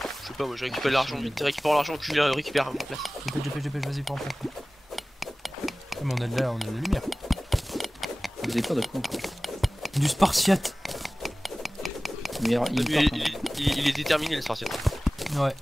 Je sais pas, moi, je récupère l'argent vite. Récupère l'argent que Julien récupère à mon place. Dépêche, dépêche, dépêche, vas-y, prends, prends. Ah, mais on a de la, on a de la lumière. Vous avez peur de quoi encore? Du spartiate. Mais il, il Lui, part, il, hein. il- il- il est déterminé, le sorcier. Ouais.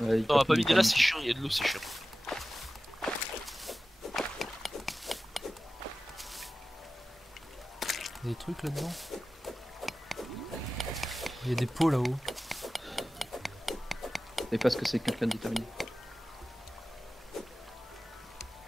Ouais, il Non, on va pas vider là, c'est chiant, il y a de l'eau, c'est chiant. Il y a des trucs là-dedans. Il y a des pots là-haut. Et parce que c'est quelqu'un de déterminé.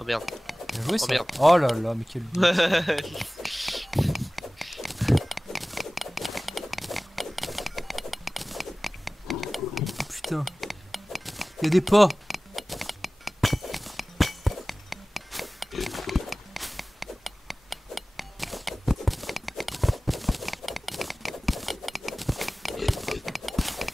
Oh merde. Bien joué ça. merde. Oh là là, mais quel. Oh, putain. Il y a des pas.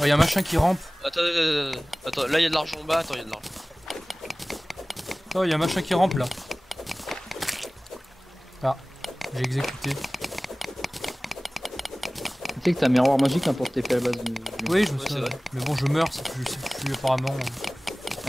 Oh, y'a un machin qui rampe. Attends, attends, attends. là y'a de l'argent en bas, attends, y'a de l'argent. Oh, y'a un machin qui rampe là. Ah, j'ai exécuté. Tu sais que t'as un miroir magique hein, pour TP à la base du. Oui, je me souviens. Mais bon, je meurs, ah, c'est plus, apparemment.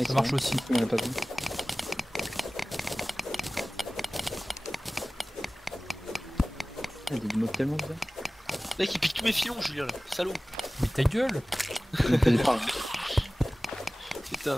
Ça marche aussi. On pas vu. Il y a des mots tellement bizarres. Mec, il pique tous mes filons, Julien là, salaud. Mais ta gueule Il. Putain.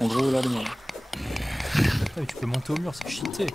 En gros, là, de moi. Ah, mais tu peux monter au mur, c'est cheaté.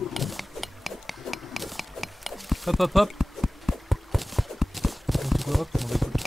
Hop hop hop. Donc, quoi, hop, on va écouter.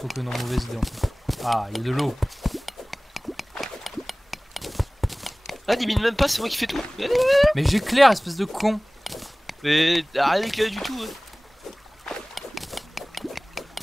Faut que non, mauvaise idée en fait. Ah, il y a de l'eau. Ah, il mine même pas, c'est moi qui fais tout. Mais, Mais j'éclaire, espèce de con. mais arrête d'éclairer du tout. hein.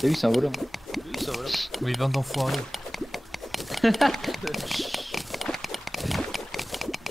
T'as vu, c'est un voleur. Oui, ça voilà. Oui, 20 d'enfoiré.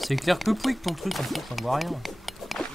C'est clair que pouic ton truc en fait, on voit rien.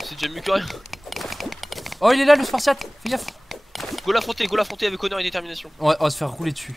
C'est déjà mieux que rien. Oh, il est là le Spartiate Fais gaffe Go l'affronter, go l'affronter avec honneur et détermination. on va, on va se faire rouler dessus.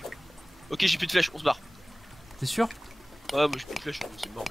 Ok, j'ai plus de flèches, on se barre. T'es sûr? Ouais, moi j'ai plus de flèches, c'est mort.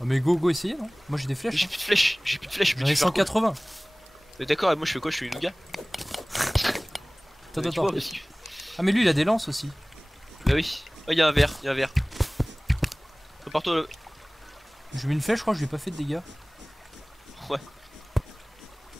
Oh, Mais go, go, essayez non? Moi j'ai des flèches. J'ai hein. plus de flèches, j'ai plus de flèches. mais J'en tu ai fais quoi 180. Mais D'accord, et moi je fais quoi? Je fais une nougat Attends, attends. Ah, mais lui il a des lances aussi. Bah oui. Oh, y'a un verre, y'a un verre. Prépare-toi là. Je lui mets une flèche, je crois que je lui ai pas fait de dégâts. Ouais.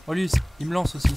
Oh, lui, il me lance aussi.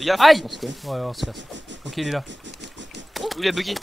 Gaffe, Aïe que. Ouais, on se casse. Ok, il est là. où il a bugué?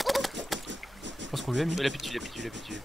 Je pense qu'on lui a mis. Il a pété, il a pété, il a pété.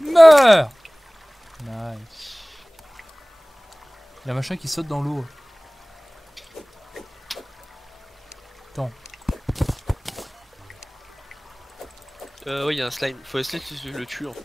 Meurs Nice. Il y a un machin qui saute dans l'eau. Euh, ouais, y'a un slime. Faut essayer de le tuer. en fait.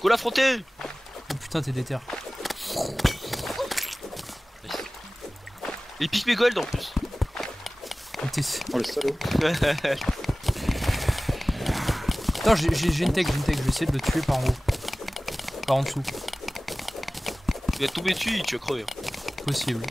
Go l'affronter Oh putain, t'es déter. Nice. Il pique mes golds en plus. T'es- Oh, le salaud. Attends, j'ai une tech, j'ai une tech. Je vais essayer de le tuer par en haut. Par en dessous. Il va tomber dessus, tu vas crever. Possible.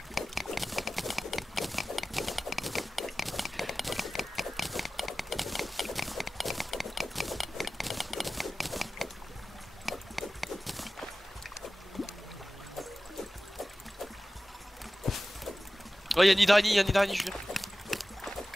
Oh, y'a un hydrani, y'a un hydrani, Julien.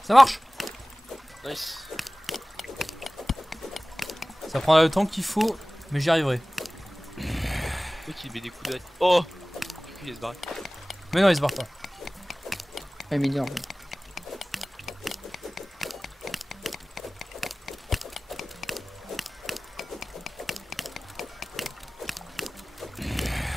Ça marche? Nice. Ça prendra le temps qu'il faut, mais j'y arriverai. Ok, il met des coups de Oh Du coup, il se barrer. Mais non, il se barre pas. Il m'énerve.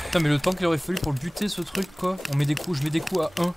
Putain, mais le temps qu'il aurait fallu pour le buter ce truc, quoi. On met des coups, je mets des coups à 1.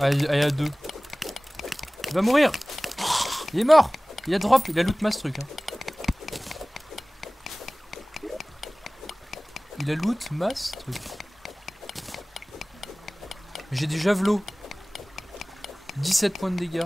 Allez, allez, à 2. Il va mourir Il est mort Il a drop, il a loot mass truc. Hein. Il a loot mass truc. J'ai du javelot. 17 points de dégâts.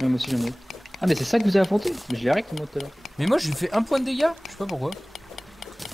Ouais, moi aussi j'en ai. Ah, mais c'est ça que vous avez affronté? Mais je l'ai arrêté moi tout à l'heure. Mais moi j'ai fait un point de dégâts, je sais pas pourquoi.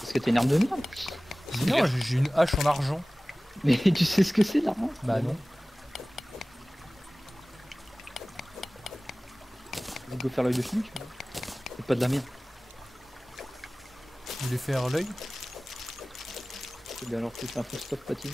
Parce que t'es une arme de merde. Non, j'ai- une hache en argent. Mais tu sais ce que c'est l'arme Bah non. Vas-y, go faire l'œil de vois. C'est pas de la merde. Je voulais faire l'œil? C'est bien alors que c'est un faux stop patine.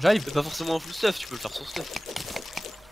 J'arrive. C'est pas forcément un full stuff, tu peux le faire sans stuff.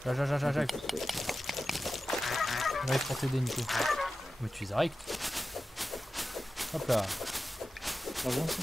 J'arrive, j'arrive, j'arrive. J'arrive pour t'aider, Nico. Mais tu es direct. Hop là. Ça va ça?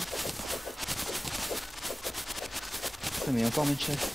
Putain, mais encore mes chefs.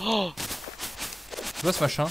Oh Tu vois ce machin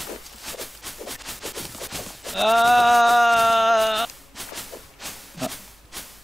Ah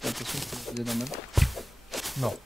J'ai l'impression que vous êtes normal. Non.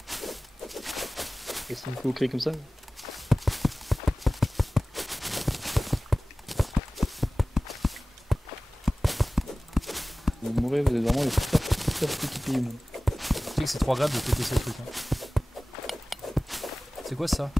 Qu'est-ce qu'il faut crier comme ça Vous mourrez, vous êtes vraiment les top équipiers du monde. Tu sais que c'est trop agréable de péter ces trucs. Hein. C'est quoi ça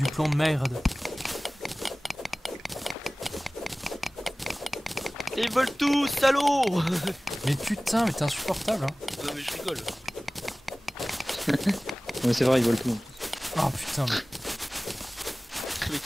du plomb de merde. Ils volent tout, salaud Mais putain, mais t'es insupportable. Hein. Non mais je rigole. Mais c'est vrai, ils volent tout. Oh putain. mais-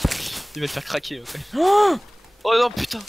Il va te faire craquer. Oh Oh non putain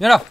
Viens là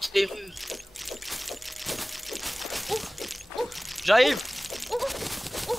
J'arrive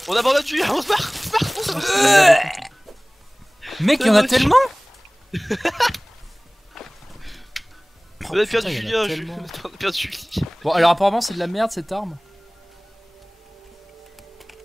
On abandonne tu on se barre Mec, il y en a tellement On a Oh, perdu Julien, on a Julie. Bon, alors apparemment, c'est de la merde cette arme.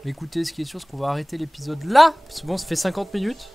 Mais écoutez, ce qui est sûr, c'est qu'on va arrêter l'épisode là. Parce que bon, ça fait 50 minutes.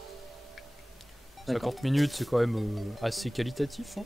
D'accord. 50 minutes, c'est quand même euh, assez qualitatif. hein.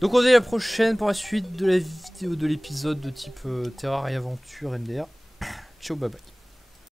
Donc on se dit à la prochaine pour la suite de la vidéo de l'épisode de type euh, Terraria Aventure MDR. Ciao, bye bye.